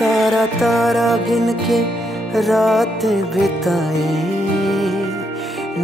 तारा तारा गिन के रात बिताई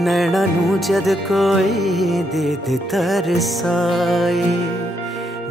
नैना नू जद कोई दीद तरसाई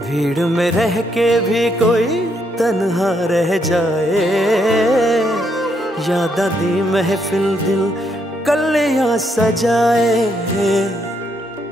भीड़ में रह के भी कोई तन्हा रह जाए। यादा दी महफिल दिल कलियाँ सजाए।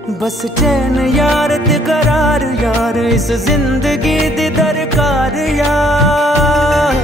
बस चैन यार करार यार, इस ज़िंदगी दी दरकार यार।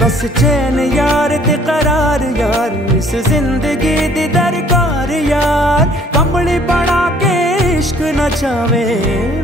बस चैन यार करार यार, इस ज़िंदगी दी दरकार यार। कमली बना के इश्क नचावे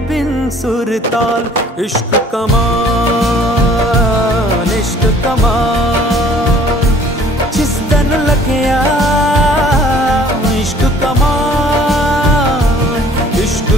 बिन सुर ताल इश्क कमान इश्क कमान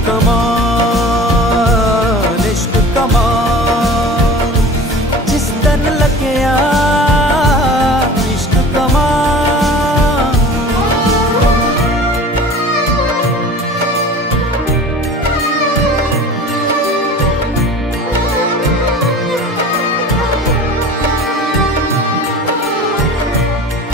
इश्क कमान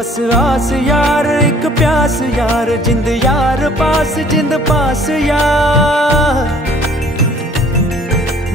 बस आस यार, एक प्यास यार, जिंद यार, पास जिंद, पास यार।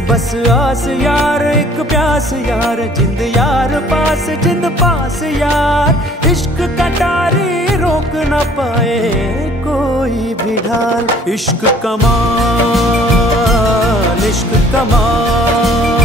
बस आस यार, एक प्यास यार, जिंद यार, पास जिंद, पास यार। इश्क कटारी रोक न पाए कोई भी ढाल। इश्क कमाल इश्क कमाल।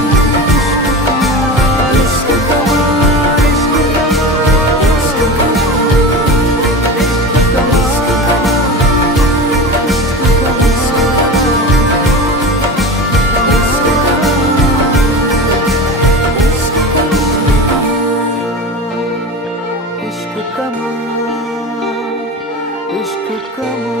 Лишь к кому